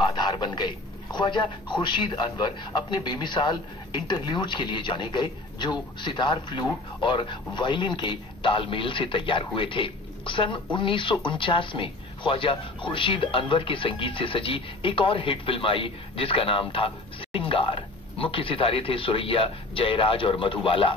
आधार बन गए। ख्वाजा खुर्शीद अनवर अपने बेमिसाल इंटरल्यूड के लिए जाने गए, जो सितार फ्लूट और वायलिन के तालमेल से तैयार हुए थे। सन उन्नीस सौ उनचास में ख्वाजा खुर्शीद अनवर के संगीत से सजी एक और हिट फ़िल्म आई, जिसका नाम था सिंगार। मुख्य सितारे थे सुरैया, जयराज और मधुबाला।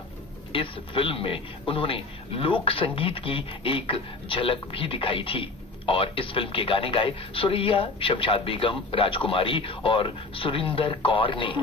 इस फ़िल्म में उन्होंने लोक संगीत की एक झलक भी दिखाई थी। और इस फ़िल्म के गाने गाए सुरैया शमशाद बेगम राजकुमारी और सुरिंदर कौर ने।